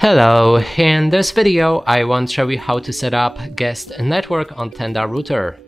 Hello, in this video I want to show you how to set up guest network on Tenda router.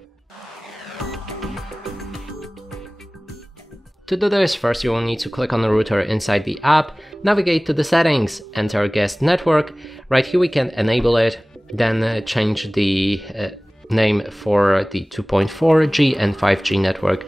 To do this, first you will need to click on the router inside the app, navigate to the settings, enter guest network, right here we can enable it, then uh, change the uh, name for the 2.4G and 5G network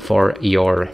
for your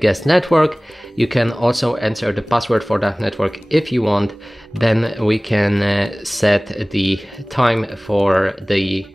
guest network. You can also enter the password for that network if you want. Then we can uh, set the time for the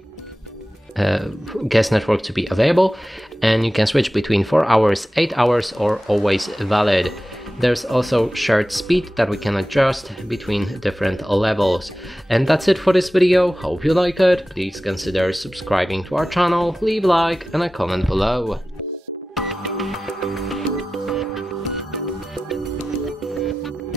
uh, guest network to be available and you can switch between 4 hours, 8 hours or always valid. There's also shared speed that we can adjust between different levels. And that's it for this video, hope you like it, please consider subscribing to our channel, leave a like and a comment below.